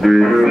Mm-hmm.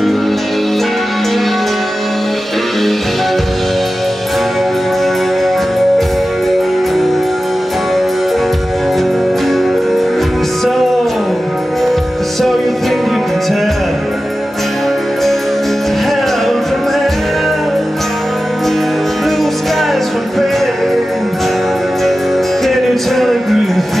be the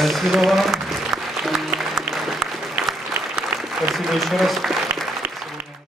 Спасибо вам. Спасибо еще раз.